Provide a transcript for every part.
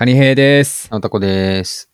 カニヘイです。あたこです。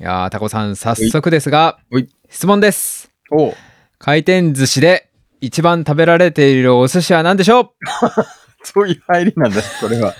いやー、タコさん、早速ですが質問です。お回転寿司で一番食べられているお寿司は何でしょう？そういう入りなんだ、これは。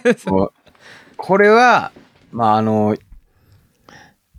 これは、まあ、あの、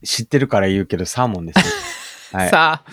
知ってるから言うけど、サーモンですね。はい。さあ、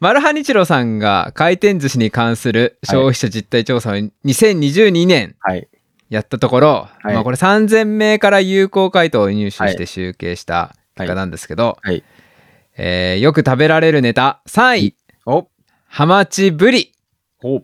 マルハニチロさんが回転寿司に関する消費者実態調査を2022年はい。やったところ、はいまあこれ3000名から有効回答を入手して集計した結果なんですけど、はい。えーよく食べられるネタ3位、おハマチブリ。お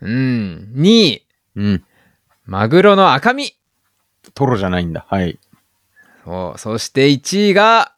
うん。2位、うん。マグロの赤身。トロじゃないんだ。はい。そうそして1位が、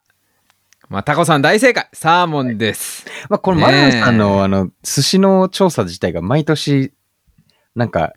まあ、タコさん大正解。サーモンです。まあ、このマラさんの、あの、寿司の調査自体が毎年、なんか、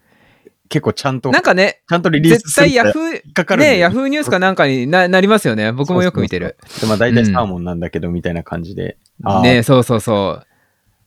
結構ちゃんと、なんかね、ちゃんとリリース絶対ヤフー、かかるね、ヤフーニュースかなんかにななりますよね。僕もよく見てる。そうそうそう。でまあ、大体サーモンなんだけど、みたいな感じで。あーね、そうそうそう。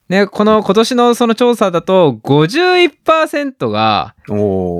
ね、この今年のその調査だと51%が、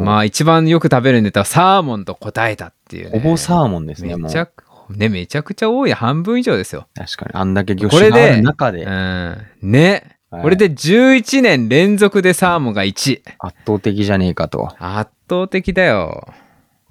まあ一番よく食べるネタはサーモンと答えたっていう、ね。ほぼサーモンですね。めちゃく、ね、めちゃくちゃ多い半分以上ですよ。確かに。あんだけ魚これで種がある中で、うん。ね。はいこれで11年連続でサーモンが1位。圧倒的じゃねえかと。こ圧倒的だよ。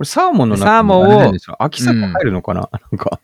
れサーモンの中サーモンを秋鮭入るのかな、なんか。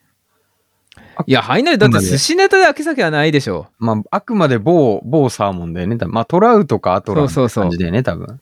いや、入んない。だって寿司ネタで秋鮭はないでしょ。まあ、あくまで某、某サーモンだよね。まあ、トラウトかアトラみたいなそうそうそう感じだよね、多分。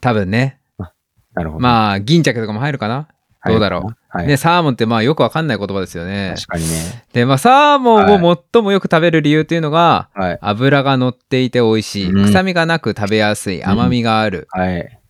多分ね。なるほど。まあ、銀鮭とかも入るかな。どうだろう。う。はい。ね、サーモンってまあよくわかんない言葉ですよね。確かにね。で、まあ、サーモンを最もよく食べる理由っていうのが、はい。脂が乗っていて美味しい、うん臭みがなく食べやすい、甘みがある、はい。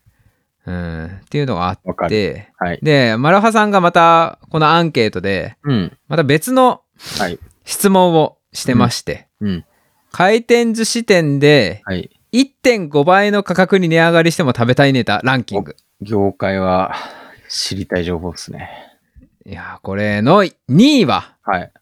うん、っていうのがあ。って、はい。で、マルハさんがまたこのアンケートで、うん。また別のはい。質問をしてまして、うん。回転寿司店ではい。1.5倍の価格に値上がりしても食べたいネタランキング。業界は知りたい情報ですね。いやー、これの2位は、はい。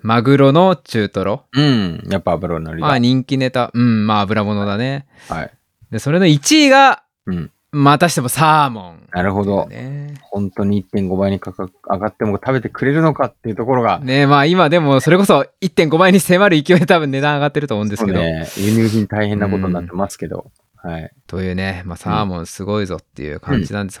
マグロの中トロ。うん。やっぱ油のりだ。まあ人気ネタ。うん、まあ油物だね。はい。で、それの1位が、うん。またしてもサーモン。なるほど。ね本当に1.5倍に価格上がっても食べてくれるのかっていうところが、ねまあ今でもそれこそ1.5倍に迫る勢いで多分値段上がってると思うんですけど。ね、輸入品大変なことになってますけど、はい。というね、まあサーモンすごいぞっていう感じなんです。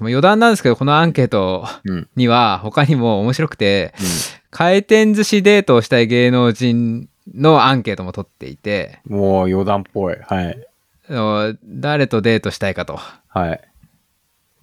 もう余談なんですけど、このアンケートうん。には他にも面白くて、回転寿司デートをしたい芸能人のアンケートも取っていて、うん。もう余談っぽい。はい。誰とデートしたいかと。はい。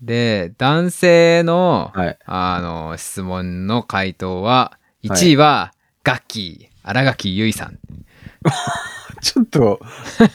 で、男性の、はい。あの、質問の回答は、1位は、ガッキー、新垣結衣さん。ちょっと、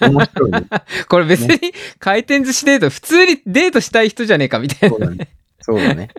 面白いね。これ別に回転寿司デート、普通にデートしたい人じゃねえかみたいな。そうだね。そうだね。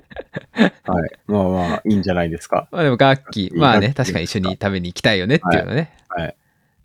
はい。まあまあ、いいんじゃないですか。まあでもガッキー、まあね、確かに一緒に食べに行きたいよねっていうのね。はい。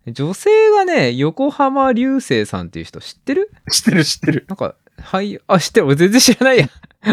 女性がね、横浜流星さんっていう人知ってる？知ってる知ってる。なんか、はい、あ、知ってる。俺全然知らないや。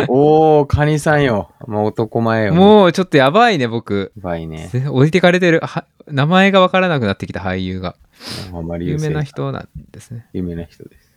おー、カニさんよ。もう男前よ。う。もうちょっとやばいね、僕。やばいね。置いてかれてる。は名前がわからなくなってきた俳優が。あんまり有名な。人なんですね。有名な人です。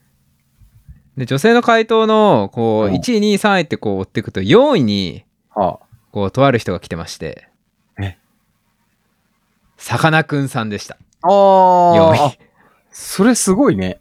で、女性の回答の、こう、うん1位、2位、3位ってこう追っていくと、4位に、はあ。こう、とある人が来てまして。え？さかなクンさんでした。あ4あ位。それすごいね。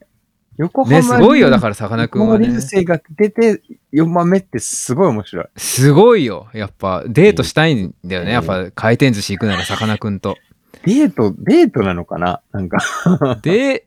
横浜ね、すごいよ、だからさかなクンはね流。星が出て4番目ってすごい面白い。すごいよ。やっぱ、デートしたいんだよね。えーやっぱ、回転寿司行くならさかなクンと。デート、デートなのかな？なんか、で、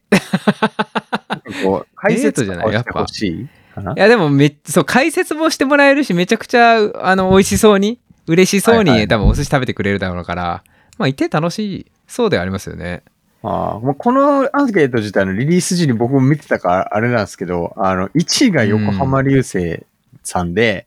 こう、解説デートじゃないとかしてほしいかな？いやでもめっそう、解説もしてもらえるし、めちゃくちゃ、あの、美味しそうに、嬉しそうに、はいはい。はい多分お寿司食べてくれるだろうから、まあ、いて楽しい、そうではありますよね。ああ、もうこのアンケート自体のリリース時に僕も見てたからあれなんですけど、あの、1位が横浜流星さんで、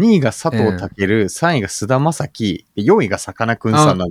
2位が佐藤健、3位が菅田将暉、で4位がさかなクンさんなん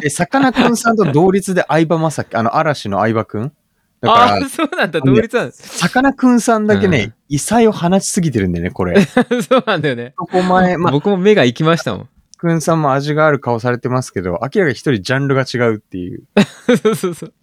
で、さかなクンさんと同率で相葉雅紀、あの、嵐の相葉くん？だかあら、そうなんだ、同率なんです。さかなクンさんだけうんね、異彩を放ちすぎてるんだよね、これ。そうなんだよね。そこ前、まあ、僕も目が行きましたもん。くんさんも味がある顔されてますけど、明らかに一人ジャンルが違うっていう、そうそうそう。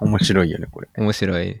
面白いよね、これ。面白い。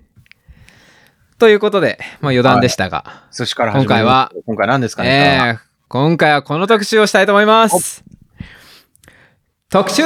ということで、まあ余談でしたが、寿司から今回は、今回何ですかね、えー今回はこの特集をしたいと思います。特集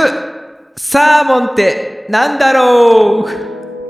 サーモンってなんだろ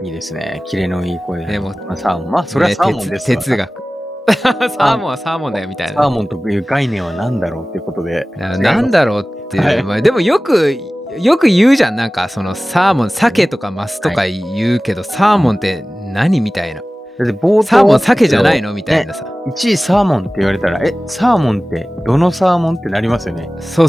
う？いいですね。キレのいい声で。でもまあ、サーモン。まあ、それはサーモンですわね哲哲学。サーモンはサーモンだよみたいな。サーモンという概念は何だろうっていうことで。ななんだろうっていう、はいまあでもよくよく言うじゃんなんかそのサーモン鮭とかマスとか言うけど、サーモンって何みたいなだって冒頭。サーモン鮭じゃないの？みたいなね。さ、1位サーモンって言われたら、え、サーモンってどのサーモンってなりますよね？そう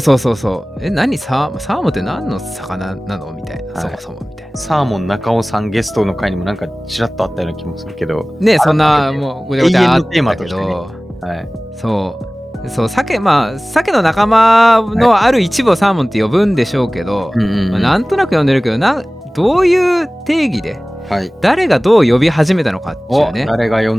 そうそうそう。え何？サーサーモンって何の魚なの？みたいな、はい。そもそもみたいな。サーモン中尾さんゲストの回にもなんかちらっとあったような気もするけど。ねそんなあもうごちゃごちゃあっ永遠のテーマたけとしてね。ど、はい。そう。そう鮭まあ鮭の仲間のある一部をサーモンって呼ぶんでしょうけど、うんうん、まあ、なんとなく呼んでるけどなどういう定義ではい。誰がどう呼び始めたのかっていうね。誰が呼ん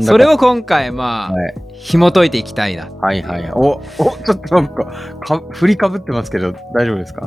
だか。それを今回まあ、はい。紐解いていきたいな。はいはい。お、お、ちょっとなんか、か振りかぶってますけど、大丈夫ですか？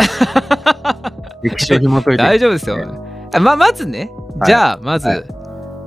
歴史を紐解いて。大丈夫ですよ、あままずねはい。じゃあまず、はい。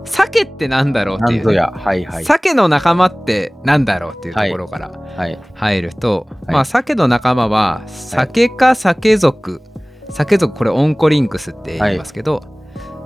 鮭ってなんだろうっていうね。はいはい。鮭の仲間ってなんだろうっていうところからはい。入ると、はい。まあ鮭の仲間は鮭か鮭属鮭属これオンコリンクスって言いますけど、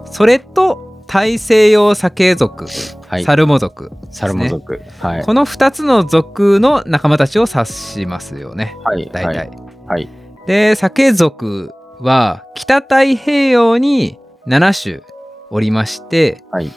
それと大西洋鮭属、はい。サルモ属サルモ族。はい。この2つの属の仲間たちを指しますよねはい。大体。はい。はい。で鮭属は北太平洋に7種おりましてはい。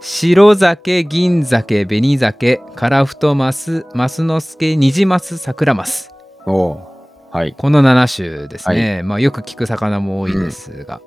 白鮭銀鮭紅鮭カラフトマスマスノスケニジマスサクラマスおーはい。この7種ですね、まあ、よく聞く魚も多いですが、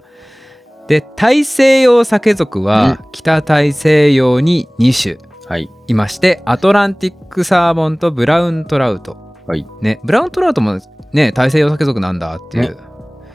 で大西洋鮭属は北大西洋に2種はい。いましてアトランティックサーモンとブラウントラウトはい。ねブラウントラウトもね大西洋鮭属なんだっていう、ね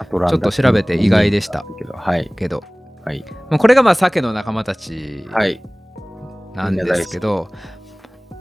ちょっと調べて意外でした。けどはい。けど、はい。まあ、これがまあ鮭の仲間たちはい。なんですけど、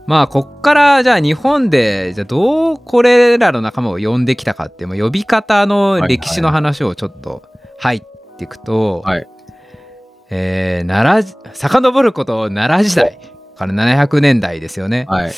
まあこっからじゃあ日本でじゃあどうこれらの仲間を呼んできたかっていうまあ呼び方の歴史の話をちょっと入っていくと、はい。えー奈良遡ること奈良時代から700年代ですよね。はい。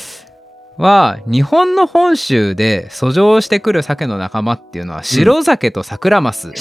は日本の本州で遡上してくる鮭の仲間っていうのは白鮭とサクラマス。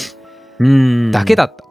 だけだった。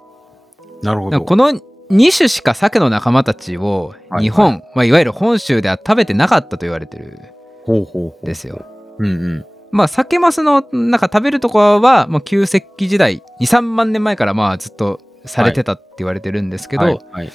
なるほど。この2種しか鮭の仲間たちをはい日本、いまあ、いわゆる本州では食べてなかったと言われてるほうほうほう。ですよ。うんうん。まあ鮭マスのなんか食べるところはもう旧石器時代23万年前からまあずっとされてたって言われてるんですけど、はい。はい。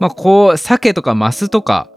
まあこう鮭とかマスとか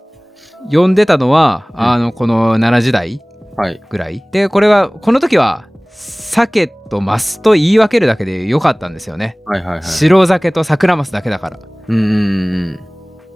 呼んでたのは、うんあのこの奈良時代はい。ぐらいでこれはこの時は鮭とマスと言い分けるだけでよかったんですよね、はいはいはい。白鮭と桜マスだけだからうんうん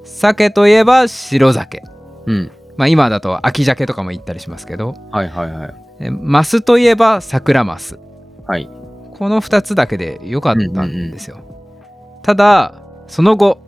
鮭といえば白鮭うん。うん。まあ今だと秋鮭とかも言ったりしますけどはいはいはい。えマスといえば桜マスはい。この2つだけでよかったんですよ、ただその後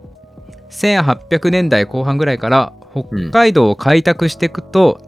1800年代後半ぐらいから北海道を開拓していくと、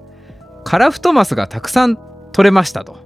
カラフトマスがたくさん取れましたと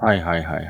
はいはいはいはい。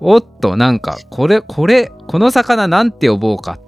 おっとなんかこれこれこの魚なんて呼ぼうか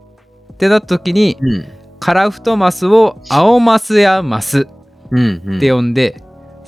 ってなった時にうん。カラフトマスを青マスやマスうんうん。って呼んで、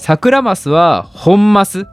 桜マスは本マス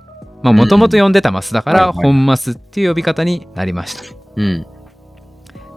まあもともと呼んでたマスだから本マスっていう呼び方になりました。うん。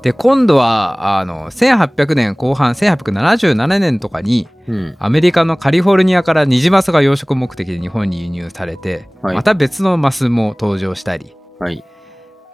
で今度はあの1800年後半1877年とかにうん。アメリカのカリフォルニアからニジマスが養殖目的で日本に輸入されて、はいまた別のマスも登場したりはい。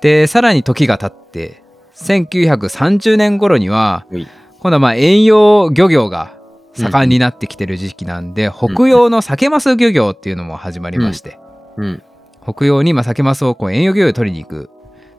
でさらに時が経って1930年頃にははい今度はまあ遠洋漁業が盛んになってきてる時期なんで、北洋のサケマス漁業っていうのも始まりまして、うん。北洋にまあサケマスをこう遠洋漁業で取りに行く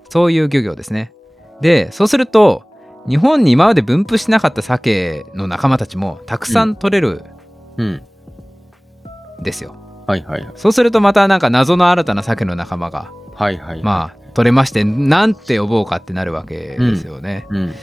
そういう漁業ですねでそうすると日本に今まで分布しなかった鮭の仲間たちもたくさん取れるうん。んですよ、はいはいはい。そうするとまたなんか謎の新たな鮭の仲間がはいはい。まあ取れましてなんて呼ぼうかってなるわけですよね、うん。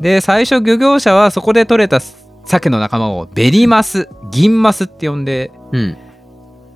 で最初漁業者はそこで取れた鮭の仲間をベリマス銀マスって呼んでうん。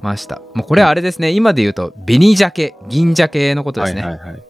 ましたもうこれはあれですね今で言うと紅鮭銀鮭のことですね、はいはいはい。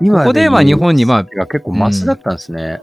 今ここでまあ日本にまあが結構マスだったんですね。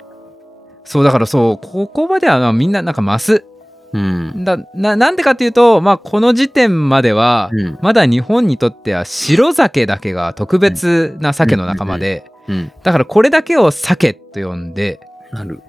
そうだからそうここまではまあみんななんかマスうん。だななんでかっていうと、まあ、この時点まではうん。まだ日本にとっては白酒だけが特別な鮭の仲間でうん。だからこれだけを鮭と呼んでなる。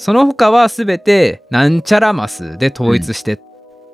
その他は全てなんちゃらマスで統一してっ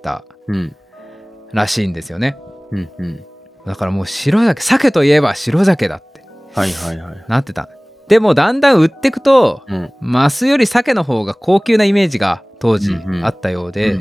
たうん。らしいんですよねうん。うん。だからもう白鮭鮭といえば白鮭だってはいはいはい。なってたでもだんだん売ってくとうん。マスより鮭の方が高級なイメージが当時あったようで、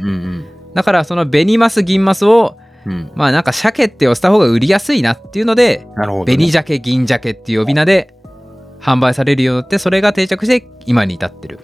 だからその紅マス銀マスをうん。うん。まあなんか鮭って押した方が売りやすいなっていうのでね。紅鮭銀鮭っていう呼び名で販売されるようになってそれが定着して今に至ってる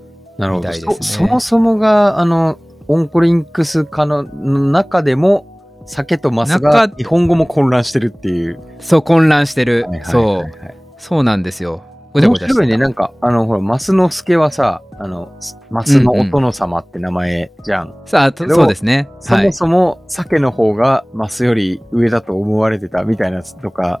なるほど、ね。そ。そもそもが、あの、オンコリンクス化の中でも、酒とマスが中日本語も混乱してるっていう。そう混乱してる、はいはいはいそうはい。そう。なんですよ。ごちゃご面白いね。なんか、あの、ほら、マスの助はさ、あの、マスのお殿様って名前じゃん。さあそうですね。そはい。もそも、鮭の方がマスより上だと思われてたみたいなやつとか、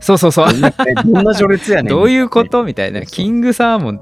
そうそうそう。どんな序列やねん。どういうこと？みたいな。キングサーモン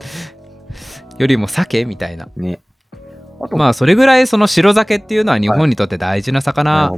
よりも鮭みたいなね。あと、まあそれぐらいその白鮭っていうのは日本にとって大事な魚。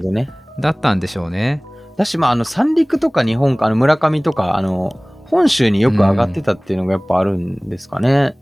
だったんでしょうねだし、まあ、あの、三陸とか日本か、あの、村上とか、あの、本州によく上がってたっていうのがやっぱあるんですかね。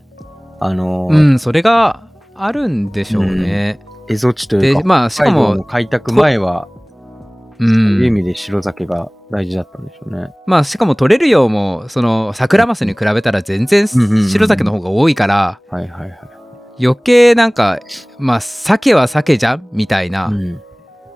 あの、うんそれがあるんでしょうね、蝦夷地というでか、まあしかも開拓前は、うそういうん意味で白鮭が大事だったんでしょうね。まあしかも取れる量もその桜マスに比べたら全然白鮭の方が多いからはいはいはい。余計なんかまあ鮭は鮭じゃんみたいな、うん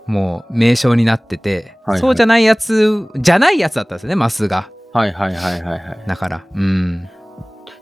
もう名称になってて、はいはいそうじゃないやつじゃないやつだったんですよねマスがはいはいはいはいはい。だからうん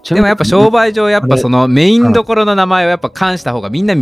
でもやっぱ商売上やっぱそのメインどころの名前をやっぱ冠した方がみんな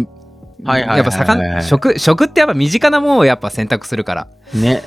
はいはいはいやっぱ魚食食ってやっぱ身近なものをやっぱ選択するからね。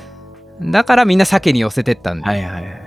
だからみんな鮭に寄せてったんはいはいはい。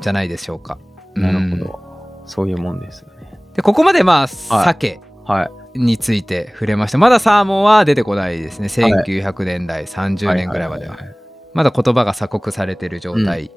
じゃないでしょうか。なるほうんど。そういうもんですよね。でここまでまあ鮭はい。について触れましたまだサーモンは出てこないですねはい1900年代30年ぐらいまではいいいまだ言葉が鎖国されてる状態、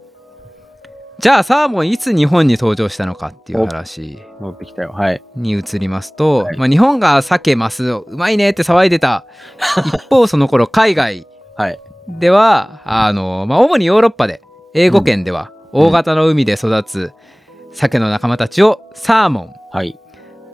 じゃあサーモンいつ日本に登場したのかっていう話戻ってきたよ。はい。に移りますと、はいまあ、日本が鮭マスをうまいねって騒いでた 一方その頃海外はい。ではあの、まあ、主にヨーロッパで英語圏では大型の海で育つ鮭の仲間たちをサーモンはい。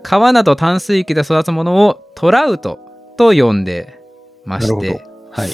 川など淡水域で育つものをトラウトと呼んでまして。はい。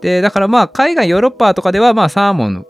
でだからまあ海外ヨーロッパとかではまあサーモン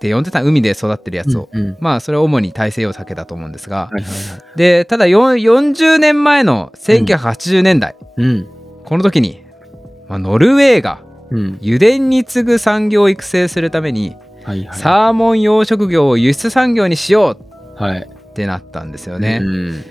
って呼んでた海で育ってるやつを、うんうんまあそれは主に大西洋鮭だと思うんですが、はいはいはい。でただよん40年前の1980年代、うん。この時に、まあ、ノルウェーがうん。油田に次ぐ産業を育成するために、はいはい。サーモン養殖業を輸出産業にしようはい。ってなったんですよね。うん。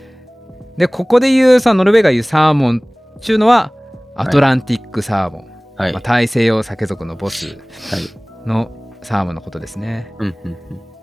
でここで言うさノルウェーが言うサーモンっていうのはアトランティックサーモン、はい。まあ、大西洋鮭属のボスはい。のサーモンのことですね。うんうん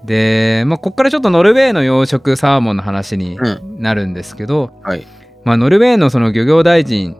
で、まあ、ここからちょっとノルウェーの養殖サーモンの話にうん。なるんですけど、はい。まあ、ノルウェーのその漁業大臣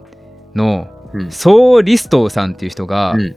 のうん。ソー・リストウさんっていう人が、うん。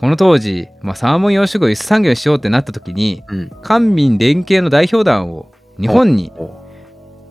この当時、まあ、サーモン養殖を輸出産業にしようってなった時にうん。官民連携の代表団を日本に、お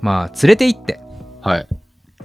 まあ、連れて行ってはい。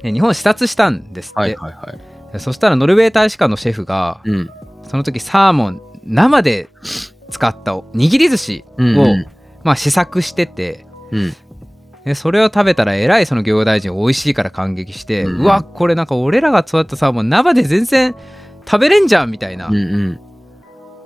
で日本を視察したんですって、はいはいはい。でそしたらノルウェー大使館のシェフがうん。その時サーモン生で使った握り寿司を、うんまあ、試作しててうん。でそれを食べたらえらいその漁業大臣美味しいから感激して、ううんわこれなんか俺らが育ったサーモン生で全然食べれんじゃんみたいな、うんうん。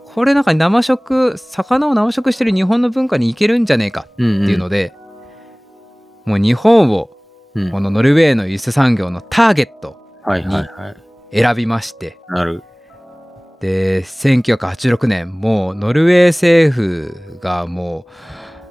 これなんか生食魚を生食してる日本の文化にいけるんじゃねえかうん。っていうので、もう日本をうん。このノルウェーの輸出産業のターゲットはいはいはい。選びましてなる。で1986年もうノルウェー政府がもう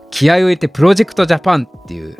気合を入れてプロジェクトジャパンっていう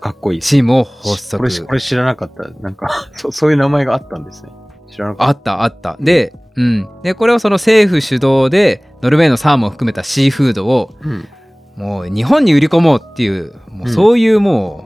かっこいい。チームを発これ、足これ知らなかった。なんか、そそういう名前があったんですね。知らなかっあったあったで,、うん、でこれをその政府主導でノルウェーのサーモンを含めたシーフードをた。うん。もう日本に売り込もうっていうもううんそういうもう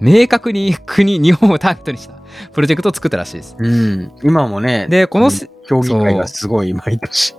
明確に国日本をターゲットにしたプロジェクトを作ったらしいです。うん。今もね、でこのせ競技会がすごい毎年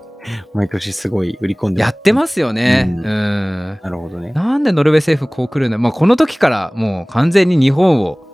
毎年すごい売り込んでやってますよね。ううんん。なるほどね。なんでノルウェー政府こう来るんだまあこの時からもう完全に日本を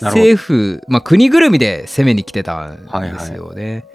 政府、まあ国ぐるみで攻めに来てたんですよね。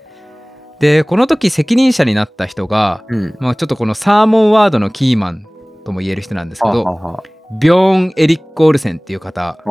で、この時責任者になった人が、うん。まあちょっとこのサーモンワードのキーマンとも言える人なんですけど、はあはあはビョーン・エリック・オールセンっていう方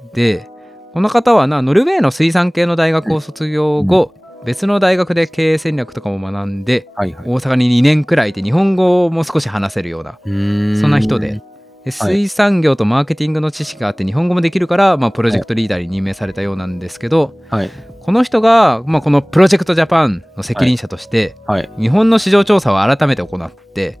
で、この方はな、ノルウェーの水産系の大学を卒業後、別の大学で経営戦略とかも学んで、あはいはい。大阪に2年くらいで日本語も少し話せるような、そんな人で。で水産業とマーケティングの知識があって日本語もできるから、まあ、プロジェクトリーダーに任命されたようなんですけど、はい。この人が、まあ、このプロジェクトジャパンの責任者として、はい。日本の市場調査を改めて行って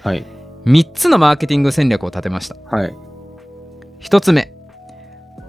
はい。3つのマーケティング戦略を立てましたはい。1つ目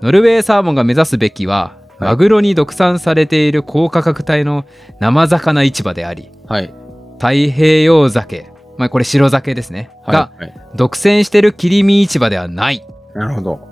ノルウェーサーモンが目指すべきははいマグロに毒産されている高価格帯の生魚市場でありはい。太平洋酒、まあ、これ白酒ですね、がはい。はい。独占している切り身市場ではないなるほど。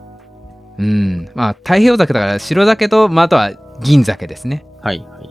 うんまあ太平洋酒だから白酒と、まあ、あとは銀酒ですねはい。はい。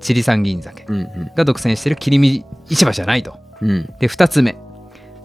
チリ産銀酒。が独占している切り身市場じゃないとうん。で2つ目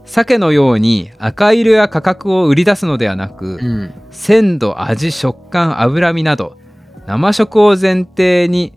鮭のように赤色や価格を売り出すのではなく、うん。鮮度味食感脂身など生食を前提に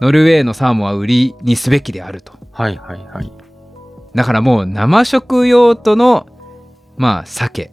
ノルウェーのサーモンは売りにすべきであるとはいはいはい。だからもう生食用途のまあ鮭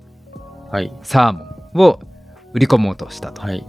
はい。サーモンを売り込もうとしたとはい。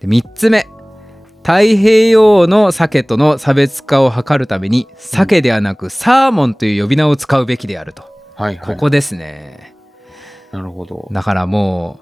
で3つ目太平洋の鮭との差別化を図るために鮭ではなくサーモンという呼び名を使うべきであるとはいはい。ここですねなるほど。だからも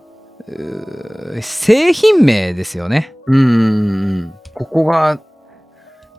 う製品名ですよねうん。ここが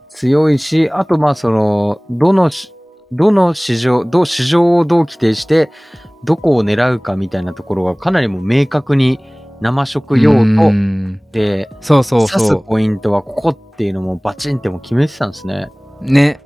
強いし、あとまあその、どのし、どの市場、どう市場をどう規定して、どこを狙うかみたいなところがかなりもう明確に生食用うとん。で、そうそう指すそポイントはここっていうのもバチンってもう決めてたんですね。うね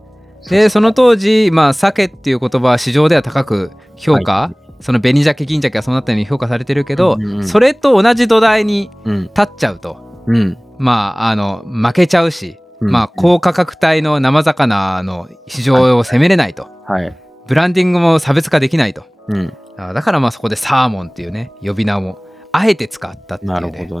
でその当時まあ鮭っていう言葉は市場では高く評価、はその紅鮭銀鮭がそうなったように評価されてるけど、うんうんうん。それと同じ土台にうん。立っちゃうと。うん。まああの負けちゃうし、うん。まあ高価格帯の生魚の市場を攻めれないと、はい。ブランディングも差別化できないと。うん。あだからまあそこでサーモンっていうね呼び名をあえて使ったっていうねなるほど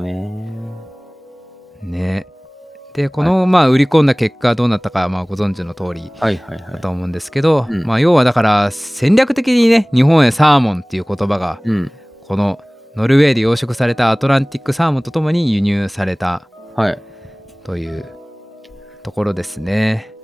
ね。ねでこのまあ売り込んだ結果どうなったかまあご存知の通りはいはいはい。だと思うんですけど、うんまあ要はだから戦略的にね日本へサーモンっていう言葉がうん。このノルウェーで養殖されたアトランティックサーモンとともに輸入されたはい。というところですね。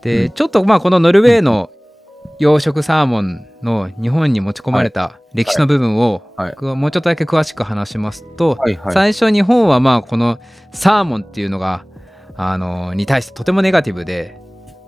で、うんちょっとまあこのノルウェーの養殖サーモンの日本に持ち込まれた歴史の部分をもうちょっとだけ詳しく話しますと。最初日本はまあこのサーモンっていうのがあのに対してとてもネガティブで、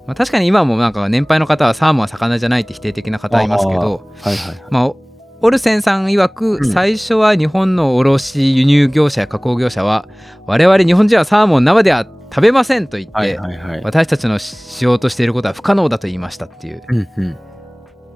まあ、確かに今もなんか年配の方はサーモンは魚じゃないって否定的な方いますけど。まあオルセンさん曰くうん最初は日本の卸輸入業者や加工業者は我々日本人はサーモン生では食べませんと言って。私たちのしようとしていることは不可能だと言いましたっていううんうん。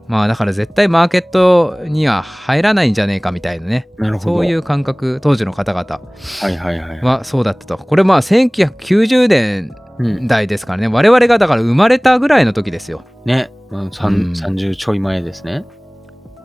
まあだから絶対マーケットには入らないんじゃねえかみたいなね。そういう感覚当時の方々はいはいはい。はそうだったとこれまあ1990年うん。代ですからね我々がだから生まれたぐらいの時ですよね。うん30ちょい前ですね。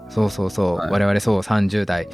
そうそうそう、はい我々そう30代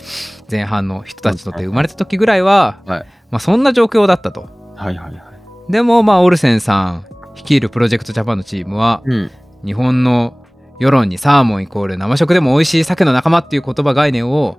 前半の人たちとって生まれた時ぐらいは、はいまあ、そんな状況だったとはいはいはい。でもまあオルセンさん率いるプロジェクトジャパンのチームはうん。日本の世論にサーモンイコール生食でも美味しい鮭の仲間っていう言葉概念を、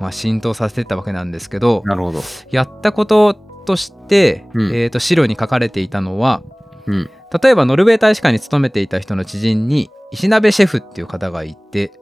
まあ、浸透させていったわけなんですけどなるほど。やったこととして、うんえー、と資料に書かれていたのはうん。例えばノルウェー大使館に勤めていた人の知人に石鍋シェフっていう方がいて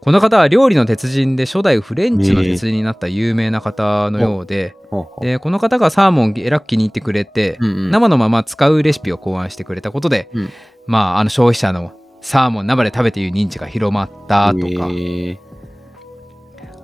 この方は料理の鉄人で初代フレンチの鉄人になった有名な方のようで,、ほうほうでこの方がサーモンえらく気に入ってくれて、うんうん。生のまま使うレシピを考案してくれたことで、うんまああの消費者のサーモン生で食べている認知が広まったとか、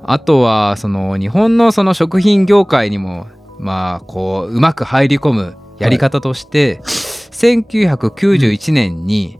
あとはその日本のその食品業界にもまあこううまく入り込むやり方として、1991年に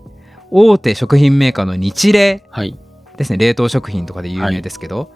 大手食品メーカーの日霊はい。ですね。冷凍食品とかで有名ですけど、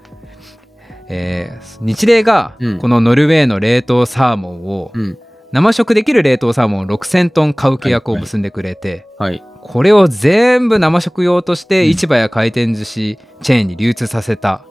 えー日霊がうん。このノルウェーの冷凍サーモンを、うん。生食できる冷凍サーモン6000トン買う契約を結んでくれて、はい。これを全部生食用として市場や回転寿司チェーンに流通させた。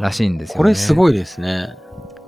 らしいんですよね。これすい。ごいですね。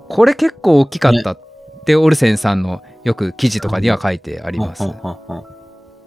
これ結構大きかったって、オルセンさんのよく記事とかには書いてあります。う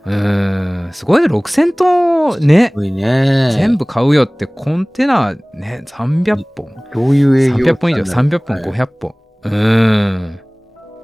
うんすごいね、6000トンねね。全部買うよってコンテナね、300本。どういう営業300本以上、300本、はい500本。うーん。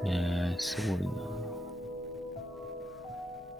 ねえすごいな。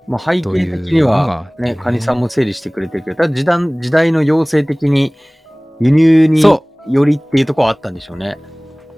まあ背景的にはね、ねカニさんも整理してくれてるけど、ただ時代時代の要請的に輸入にそよりっていうところはあったんでしょうね。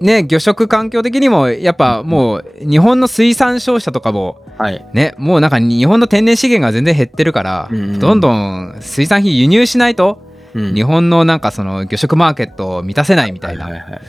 ね、魚食環境的にも、やっぱもう、日本の水産商社とかも、はい。ね、もうなんか日本の天然資源が全然減ってるから、うんうんどんどん水産品輸入しないと、うん。日本のなんかその魚食マーケットを満たせないみたいな、はいはいはい。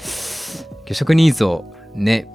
魚食ニーズをね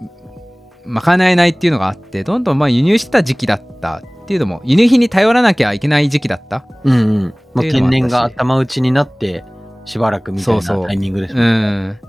賄えないっていうのがあってどんどんまあ輸入してた時期だったっていうのも輸入品に頼らなきゃいけない時期だった？うんうん。もあったし天然が頭打ちになって、しばらくみたいなタイミングですうね。ん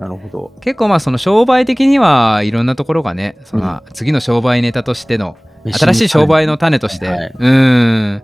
なるほど。結構まあその商売的にはいろんなところがねその次の商売ネタとしての新しい商売の種として、うん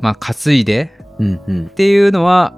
まあ担いでうんうんっ。ていうのは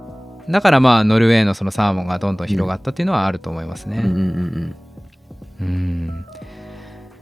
だからまあノルウェーのそのサーモンがどんどん広がったっていうのはあると思いますね。うんうんうんうん。うん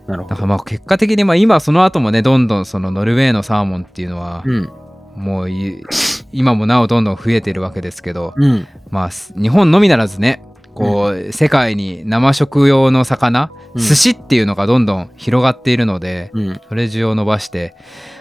なるほど。だからまあ結果的にまあ今その後もねどんどんそのノルウェーのサーモンっていうのはうん。もうい今もなおどんどん増えてるわけですけどうん。まあす日本のみならずねこう世界に生食用の魚うん寿司っていうのがどんどん広がっているのでうん。それ需要を伸ばして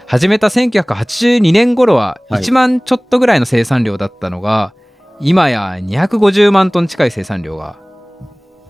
始めた1982年頃ははい1万ちょっとぐらいの生産量だったのが今や250万トン近い生産量が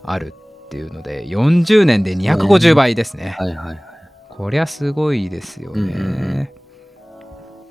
あるっていうので40年で250倍ですね。はいはいはい。こりゃすごいですよね。うんうんうん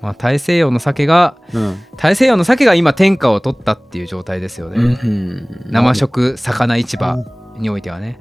まあ、大西洋の鮭がうん。大西洋の鮭が今天下を取ったっていう状態ですよね。うん生食魚市場においてはね。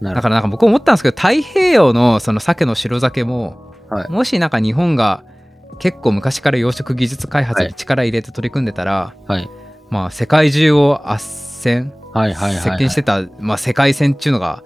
だからなんか僕思ったんですけど太平洋のその鮭の白鮭も、はいもしなんか日本が結構昔から養殖技術開発に力入れて取り組んでたら、ど。はい。まあ世界中を斡旋はいはいはい、はい。席巻してた、まあ、世界線っていうのが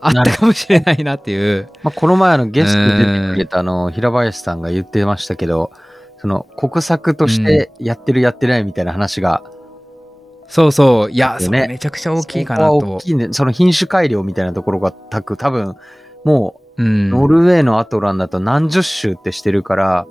あったかもしれないなっていう。まあ、この前あのゲストで出てくれたあの平林さんが言ってましたけど、その国策としてやってるやってないみたいな話が、そうそういやねそれめちゃくちゃ大きいかなそこは大と。きいね。その品種改良みたいなところがたく、多分、もううんノルウェーのアトランだと何十種ってしてるから、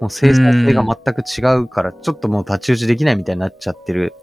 もう生産性が全く違うから、ちょっともう太刀打ちできないみたいになっちゃってる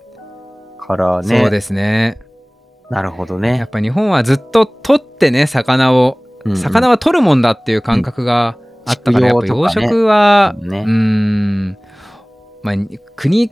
からね。そうですね。なるほどやねっ。ぱ日本はずっと取ってね魚を、うん魚は取るもんだっていう感覚があったから、やっぱ養殖は、ねうーんまあ国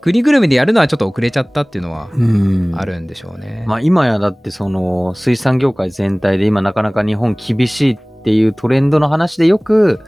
国ぐるみでやるのはちょっと遅れちゃったっていうのはうんあるんでしょうね。まあ今やだってその水産業界全体で今なかなか日本厳しいっていうトレンドの話でよく、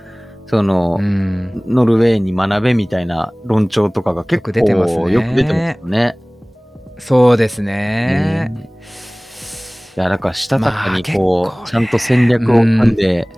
その、うんノルウェーに学べみたいな論調とかが結構よく出てますねよく出てますよね。そうですね。うんいや、だからしたたかにまあこう、結構ねちゃんと戦略を組んで、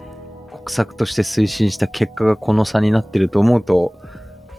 国策として推進した結果がこの差になってると思うと、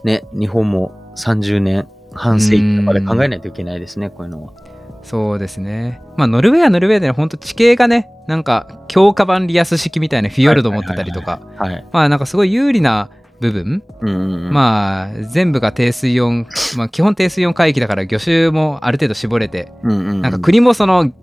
ね、日本も30年、半世紀とかで考えないといけないですね、こういうのは。そうですね。まあノルウェーはノルウェーで本当地形がねなんか強化版リアス式みたいなフィヨルド持ってたりとかはい。まあなんかすごい有利な部分、うんうんうん。まあ全部が低水温、まあ、基本低水温海域だから魚種もある程度絞れてうんうんうん、なんか国もその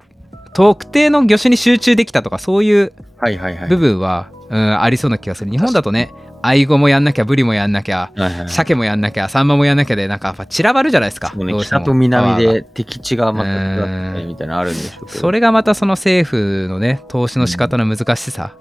特定の魚種に集中できたとかそういうはいはいはい。部分は、うん、ありそうな気がする。日本だとねアイゴもやんなきゃブリもやんなきゃはいはい鮭もやんなきゃサンマもやんなきゃでなんかやっぱ散らばるじゃないですかね、北と南で敵地がまたみたいなのあるんでしょう。それがまたその政府のね投資の仕方の難しさ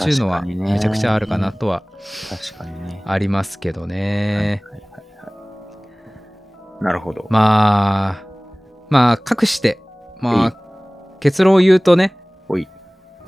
っていうのはめちゃくちゃあるかなとは。ありますけどね。なるほど。まあまあかくしてまあ結論を言うとね。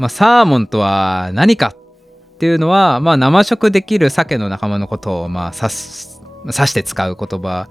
まあ、サーモンとは何かっていうのは、まあ、生食できる鮭の仲間のことを、まあ、指す指して使う言葉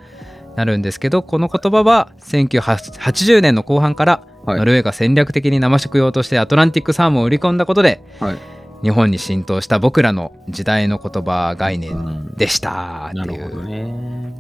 になるんですけどこの言葉は1980年の後半からはいノルウェーが戦略的に生食用としてアトランティックサーモンを売り込んだことではい。日本に浸透した僕らの時代の言葉概う念んでしたっていなるほどうね。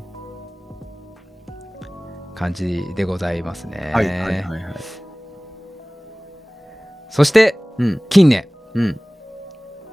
感じでございますね。はいはいはいはい。そそしてうん。近年うん。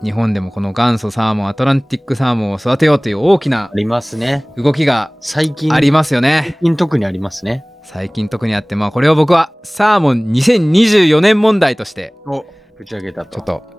日本でもこの元祖サーモンアトランティックサーモンを育てようという大きなありますね。動きが最近、ありますよね最近特にありますね。最近特にあってまあこれを僕はサーモン2024年問題としてお、打ち上げたと。ちょっと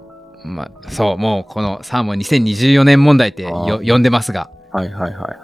まあそうもうこのサーモン2024年問題ってよ呼んでますがはいはいはいはい。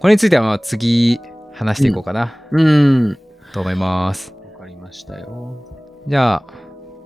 これについてはまあ次話していこうかなうーん。と思います、わかりましたよ。じゃあ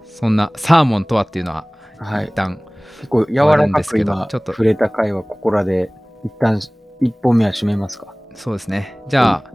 そんなサーモンとはっていうのははい一。旦結構柔らかんですけどく今ちょっと触れた回はここらで一旦一本目は締めますか。そうですねじゃあ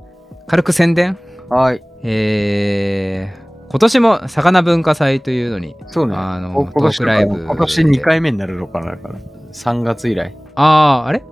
軽く宣伝？はい。えー、今年も魚文化祭というのにそうね。あのこ今年トークライブ今年2回目になるのかなだから。3月以来。あああれ？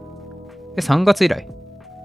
え3月以来？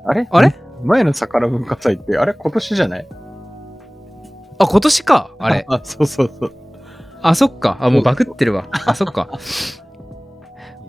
あれ？あれ？前の魚文化祭って、あれ？今年じゃない？あ今年か。あれ。あ、そうそうそう。あそっか。あもうバグってるわ。あそっか。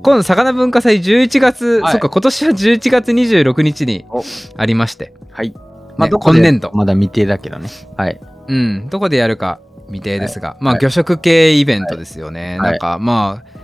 今度魚文化祭11月、はい。そっか今年は11月26日にお。ありまして。はい。まあどこで今年度。まだ未定だけどね。はい。うんどこでやるか未定ですが、まあはい魚食系イベントですよね、はいなんかまあ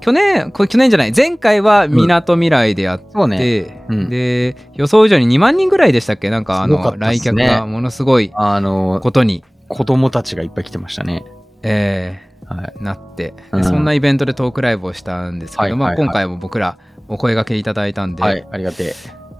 去年これ去年じゃない前回はみなとみらいでやって、そうね。うんで予想以上に2万人ぐらいでしたっけ？なんかあのね客がものすごいあの、ことに、子供たちがいっぱい来てましたね。えはい。ーなって、うんそんなイベントでトークライブをしたんですけど、まあ、はいはいはい今回も僕らお声掛けいただいたんで、はい。ありがてえ。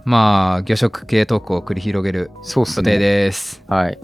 まあ魚食系トークを繰り広げる予定そうっすね。です。はい。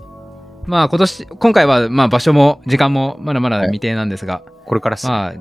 まあ今年今回はまあ場所も時間もまだまだ未定なんですが、これから。まあ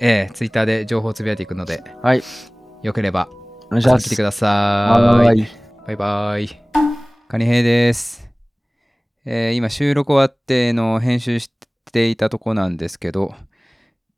ええツイッターで情報をつぶやいていくのではい。よければお願いしますてく。ださい。バイバイ。カニヘイです。えー今収録終わっての編集していたとこなんですけど、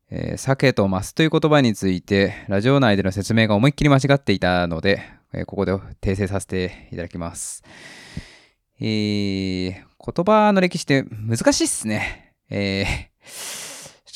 えー鮭とマスという言葉についてラジオ内での説明が思いっきり間違っていたので、えーここで訂正させていただきます。えー言葉の歴史って難しいっすね。えー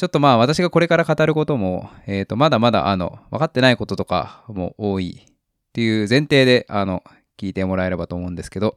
ちょっとまあ私がこれから語ることも、えーとまだまだあの分かってないこととかも多いっていう前提であの聞いてもらえればと思うんですけど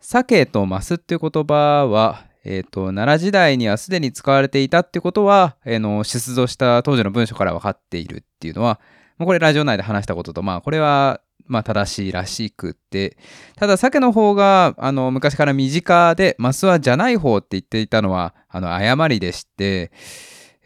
鮭とマスっていう言葉は、えー、と奈良時代にはすでに使われていたってことは、えーの出土した当時の文書から分かっているっていうのはもうこれラジオ内で話したこととまあこれはまあ正しいらしくって。ただ鮭の方があの昔から身近でマスはじゃない方って言っていたのはあの誤りでして、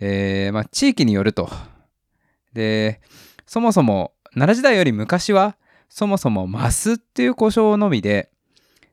えーまあ、地域によると。でそもそも奈良時代より昔はそもそもマスっていう呼称のみで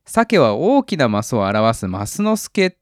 鮭は大きなマスを表すマスの助っ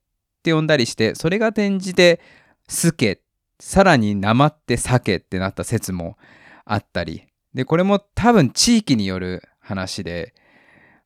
て呼んだりしてそれが転じて助さらになまって鮭ってなった説もあったりでこれも多分地域による話で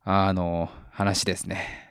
あの話ですね。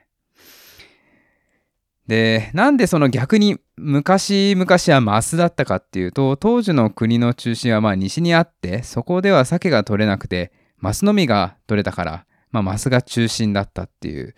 でなんでその逆に昔々はマスだったかっていうと当時の国の中心はまあ西にあってそこでは鮭が取れなくてマスのみが取れたから、まあ、マスが中心だったっていう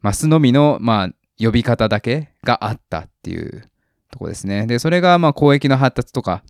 マスのみのまあ呼び方だけがあったっていうとこですね。でそれがまあ交易の発達とか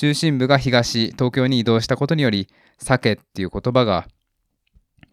中心部が東東京に移動したことにより鮭っていう言葉が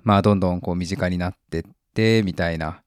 まあどんどんこう身近になってってみたいな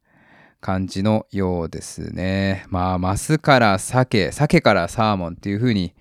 感じのようですね。まあ、マスから鮭、鮭からサーモンっていう風に、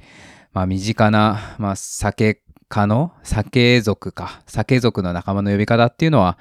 まあ、身近な、まあ、鮭科の鮭族か、鮭族の仲間の呼び方っていうのは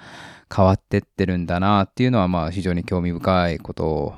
変わってってるんだなっていうのは、まあ、非常に興味深いこと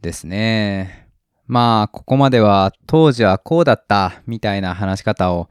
ですね。まあ、ここまでは当時はこうだったみたいな話し方を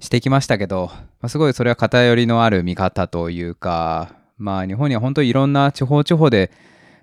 してきましたけど、まあ、すごいそれは偏りのある見方というか、まあ、日本には本当にいろんな地方地方で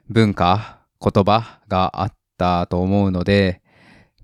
文化言葉があったと思うので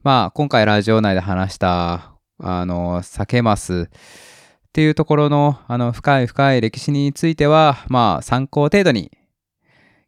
まあ今回ラジオ内で話したあの酒マスっていうところのあの深い深い歴史についてはまあ参考程度に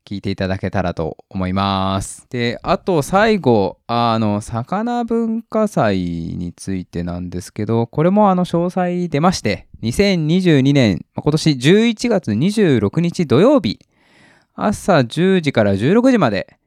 聞いていただけたらと思います。であと最後あの魚文化祭についてなんですけどこれもあの詳細出まして2022年今年11月26日土曜日朝10時から16時まで、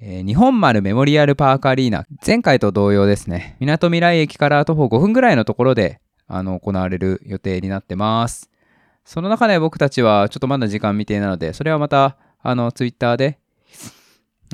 えー日本丸メモリアルパークアリーナ前回と同様ですねみなとみらい駅から徒歩5分ぐらいのところであの行われる予定になってますその中で僕たちはちょっとまだ時間未定なのでそれはまたあの、ツイッターで、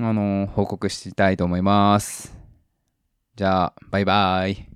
あの、報告したいと思います。じゃあ、バイバイ。